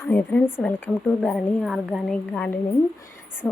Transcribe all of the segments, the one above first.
Hi friends welcome to Dharani organic gardening so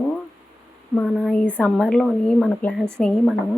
మన ఈ సమ్మర్లోని మన ప్లాంట్స్ని మనం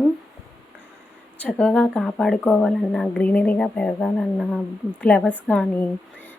చక్కగా కాపాడుకోవాలన్నా గ్రీనరీగా పెరగాలన్నా ఫ్లవర్స్ కానీ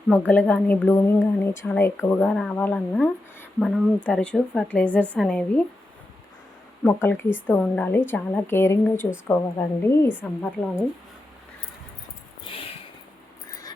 మొగ్గలు కానీ బ్లూమింగ్ కానీ చాలా ఎక్కువగా రావాలన్నా మనం తరచూ ఫర్టిలైజర్స్ అనేవి మొక్కలకి ఇస్తూ ఉండాలి. చాలా కేరింగ్గా చూసుకోవాలండి ఈ సమ్మర్లోని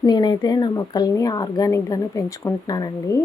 నేనైతే నా మొక్కల్ని ఆర్గానిక్గానే పెంచుకుంటున్నానండి.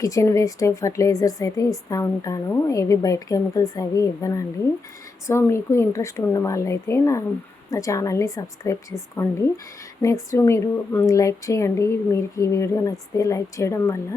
కిచెన్ వేస్ట్ ఫర్టిలైజర్స్ అయితే ఇస్తూ ఉంటాను. ఏవి బయట కెమికల్స్ అవి ఇవ్వనండి. సో మీకు ఇంట్రెస్ట్ ఉన్న వాళ్ళైతే నా నా ఛానల్ని సబ్స్క్రైబ్ చేసుకోండి. నెక్స్ట్ మీరు లైక్ చేయండి. మీకు ఈ వీడియో నచ్చితే లైక్ చేయడం వల్ల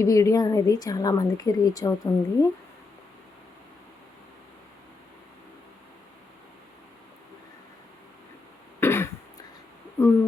ఈ వీడియో అనేది చాలామందికి రీచ్ అవుతుంది.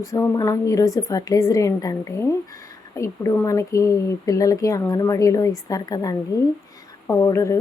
సో మనం ఈరోజు ఫర్టిలైజర్ ఏంటంటే ఇప్పుడు మనకి పిల్లలకి అంగన్వాడీలో ఇస్తారు కదండి పౌడరు.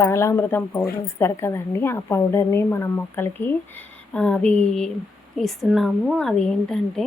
బాలామృతం పౌడర్ ఇస్తారు కదండి ఆ పౌడర్ని మనం మొక్కలకి అవి ఇస్తున్నాము. అది ఏంటంటే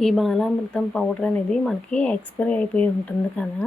ఈ బాలామృతం పౌడర్ అనేది మనకి ఎక్స్పైర్ అయిపోయి ఉంటుంది కదా.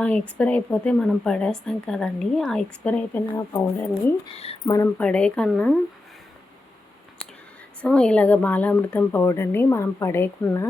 ఆ ఎక్స్పైర్ అయిపోతే మనం పడేస్తాం కదండి. ఆ ఎక్స్పైర్ అయిపోయిన పౌడర్ని మనం పడే కన్నా సో ఇలాగ బాలామృతం పౌడర్ని మనం పడేయకుండా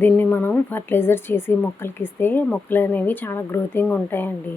దీన్ని మనం ఫర్టిలైజర్ చేసి మొక్కలకి ఇస్తే మొక్కలు అనేవి చాలా గ్రోతింగ్ ఉంటాయండి.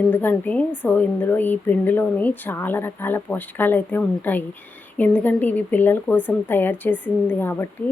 ఎందుకంటే సో ఇందులో ఈ పిండిలోని చాలా రకాల పోషకాలు అయితే ఉంటాయి. ఎందుకంటే ఇవి పిల్లల కోసం తయారు చేసింది కాబట్టి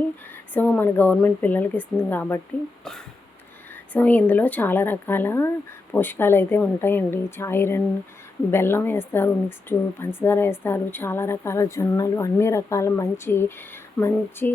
సో మన గవర్నమెంట్ పిల్లలకి ఇస్తుంది కాబట్టి సో ఇందులో చాలా రకాల పోషకాలు అయితే ఉంటాయండి. ఐరన్ బెల్లం వేస్తారు నెక్స్ట్ పంచదార వేస్తారు చాలా రకాల జొన్నలు అన్ని రకాల మంచి మంచి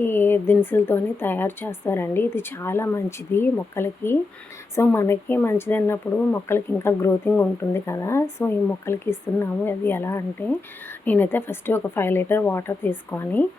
దినుసులతోనే తయారు చేస్తారండి. ఇది చాలా మంచిది మొక్కలకి. సో మనకి మంచిది అన్నప్పుడు మొక్కలకి ఇంకా గ్రోతింగ్ ఉంటుంది కదా. సో ఈ మొక్కలకి ఇస్తున్నాము. అది ఎలా అంటే నేనైతే ఫస్ట్ ఒక ఫైవ్ లీటర్ వాటర్ తీసుకొని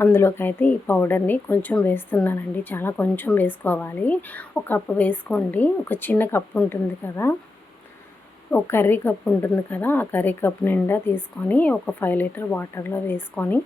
అందులోకి అయితే ఈ పౌడర్ని కొంచెం వేస్తున్నానండి. చాలా కొంచెం వేసుకోవాలి. ఒక కప్పు వేసుకోండి. ఒక చిన్న కప్పు ఉంటుంది కదా. ఒక కర్రీ కప్ ఉంటుంది కదా ఆ కర్రీ కప్ నిండా తీసుకొని ఒక ఫైవ్ లీటర్ వాటర్లో వేసుకొని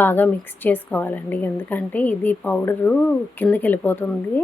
బాగా మిక్స్ చేసుకోవాలండి. ఎందుకంటే ఇది పౌడరు కిందకి వెళ్ళిపోతుంది.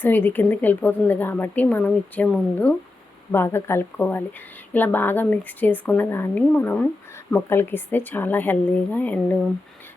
సో ఇది కిందకి వెళ్ళిపోతుంది కాబట్టి మనం ఇచ్చే ముందు బాగా కలుపుకోవాలి. ఇలా బాగా మిక్స్ చేసుకున్న దాన్ని మనం మొక్కలకి ఇస్తే చాలా హెల్తీగా అండ్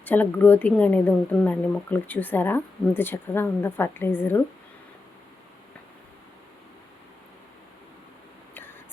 చాలా గ్రోతింగ్ అనేది ఉంటుందండి మొక్కలకి. చూసారా? ఇంత చక్కగా ఉందో ఫర్టిలైజరు.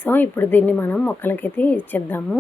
సో ఇప్పుడు దీన్ని మనం మొక్కలకైతే ఇచ్చేద్దాము.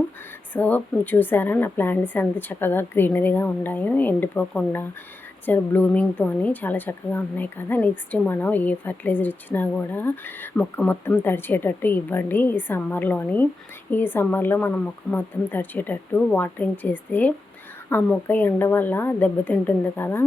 సో చూసారా నా ప్లాంట్స్ ఎంత చక్కగా గ్రీనరీగా ఉన్నాయో ఎండిపోకుండా చాలా బ్లూమింగ్తోని చాలా చక్కగా ఉన్నాయి కదా. నెక్స్ట్ మనం ఏ ఫర్టిలైజర్ ఇచ్చినా కూడా మొక్క మొత్తం తడిచేటట్టు ఇవ్వండి. ఈ సమ్మర్లోని ఈ సమ్మర్లో మనం మొక్క మొత్తం తడిచేటట్టు వాటరింగ్ చేస్తే ఆ మొక్క ఎండ వల్ల దెబ్బతింటుంది కదా.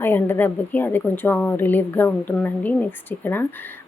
ఆ ఎండ దెబ్బకి అది కొంచెం రిలీఫ్గా ఉంటుందండి. నెక్స్ట్ ఇక్కడ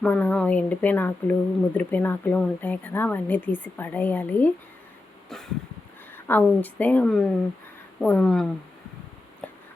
మన ఎండిపోయిన ఆకులు ముదిరిపోయిన ఆకులు ఉంటాయి కదా అవన్నీ తీసి పడేయాలి. అవి ఉంచితే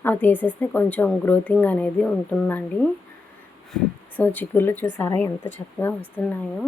అవి తీసేస్తే కొంచెం గ్రోతింగ్ అనేది ఉంటుందండి. సో చిక్కుళ్ళు చూసారా ఎంత చక్కగా వస్తున్నాయో.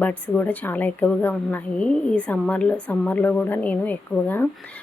బడ్స్ కూడా చాలా ఎక్కువగా ఉన్నాయి. ఈ సమ్మర్లో సమ్మర్లో కూడా నేను ఎక్కువగా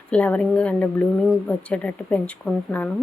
ఫ్లవరింగ్ అండ్ బ్లూమింగ్ వచ్చేటట్టు పెంచుకుంటున్నాను.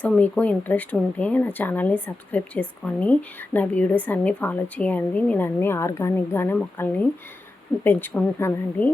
సో మీకు ఇంట్రెస్ట్ ఉంటే నా ఛానల్ని సబ్స్క్రైబ్ చేసుకొని నా వీడియోస్ అన్నీ ఫాలో చేయండి. నేను అన్నీ ఆర్గానిక్గానే మొక్కల్ని పెంచుకుంటున్నానండి.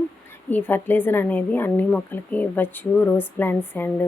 ఈ ఫర్టిలైజర్ అనేది అన్ని మొక్కలకి ఇవ్వచ్చు. రోజ్ ప్లాంట్స్ అండ్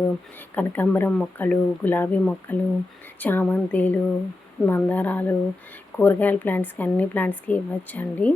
కనకాంబరం మొక్కలు గులాబీ మొక్కలు చామంతిలు మందారాలు కూరగాయల ప్లాంట్స్కి అన్ని ప్లాంట్స్కి ఇవ్వచ్చండి.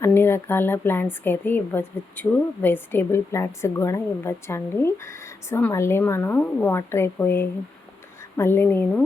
అన్ని రకాల ప్లాంట్స్కి అయితే ఇవ్వచ్చు వెజిటేబుల్ ప్లాంట్స్కి కూడా ఇవ్వచ్చండి. సో మళ్ళీ మనం వాటర్ అయిపోయాయి మళ్ళీ నేను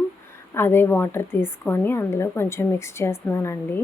అదే వాటర్ తీసుకొని అందులో కొంచెం మిక్స్ చేస్తున్నానండి.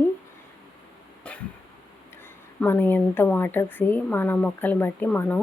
మనం ఎంత వాటర్కి మన మొక్కలు బట్టి మనం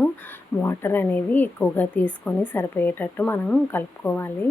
వాటర్ అనేది ఎక్కువగా తీసుకొని సరిపోయేటట్టు మనం కలుపుకోవాలి.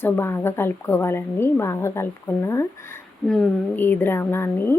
సో బాగా కలుపుకోవాలండి. బాగా కలుపుకున్న ఈ ద్రావణాన్ని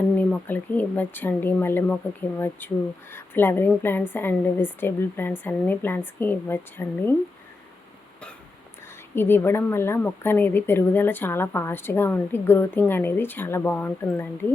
అన్ని మొక్కలకి ఇవ్వచ్చండి. మల్లె మొక్కకి ఇవ్వచ్చు flowering plants and vegetable plants అన్ని ప్లాంట్స్కి ఇవ్వచ్చండి. ఇది ఇవ్వడం వల్ల మొక్క అనేది పెరుగుదల చాలా ఫాస్ట్గా ఉండి గ్రోతింగ్ అనేది చాలా బాగుంటుందండి.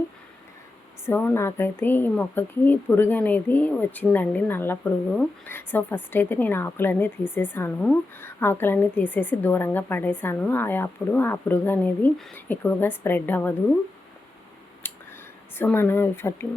సో నాకైతే ఈ మొక్కకి పురుగు అనేది వచ్చిందండి నల్ల పురుగు. సో ఫస్ట్ అయితే నేను ఆకులన్నీ తీసేసాను. ఆకులన్నీ తీసేసి దూరంగా పడేసాను. అప్పుడు ఆ పురుగు అనేది ఎక్కువగా స్ప్రెడ్ అవ్వదు. సో మనం ఫర్టి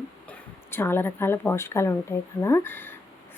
చాలా రకాల పోషకాలు ఉంటాయి కదా.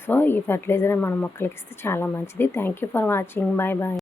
సో ఈ ఫర్టిలైజర్ మన మొక్కలకి ఇస్తే చాలా మంచిది. Thank you for watching. Bye bye.